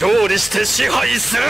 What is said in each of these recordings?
勝利して支配する。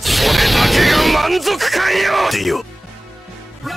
それだけが満足感よ。でよ。無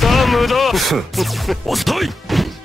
駄無駄。遅い。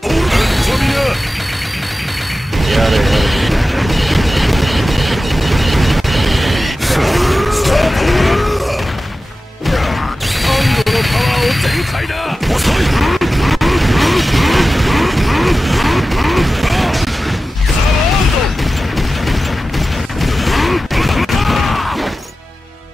ボール飛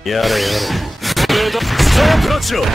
やれやれ。ストープラチオダ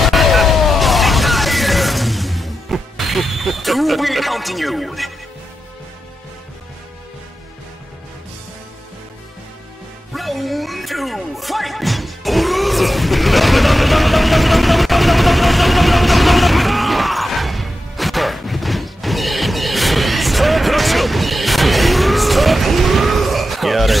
やれよ。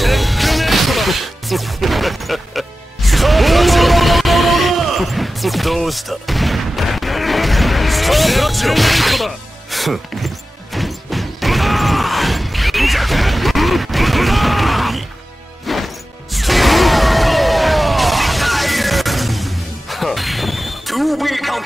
どうしたスタープラチオ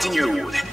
continued.